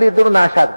ಮಾಡಬೇಕಿರುವ ಆತ